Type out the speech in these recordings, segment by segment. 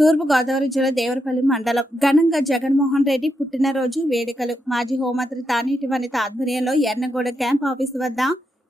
తూర్పు గోదావరి జిల్లా దేవరపల్లి మండలం. ఘనంగా జగన్మోహన్ రెడ్డి పుట్టినరోజు వేడుకలు. మాజీ హోంమంత్రి తానేటి వనిత ఆధ్వర్యంలో ఎర్నగూడ క్యాంప్ ఆఫీస్ వద్ద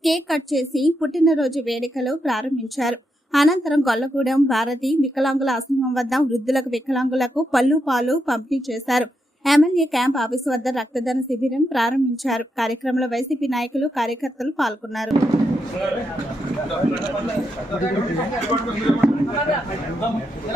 కేక్ కట్ చేసి పుట్టినరోజు వేడుకలు ప్రారంభించారు. అనంతరం గొల్లగూడెం భారతి వికలాంగుల ఆశ్రమం వద్ద వృద్ధులకు వికలాంగులకు పళ్ళు పాలు పంపిణీ చేశారు. ఎమ్మెల్యే క్యాంప్ ఆఫీస్ వద్ద రక్తదాన శిబిరం ప్రారంభించారు. కార్యక్రమంలో వైసీపీ నాయకులు కార్యకర్తలు పాల్గొన్నారు.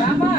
రామా!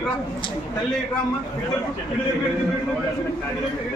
రా. తల్లి.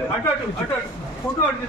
అటు అటు అటు ఫోటో అటు?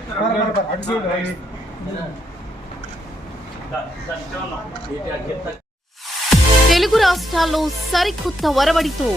తెలుగు రాష్ట్రాల్లో సరికొత్త వరవడితో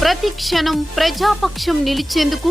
ప్రతి క్షణం ప్రజాపక్షం నిలిచేందుకు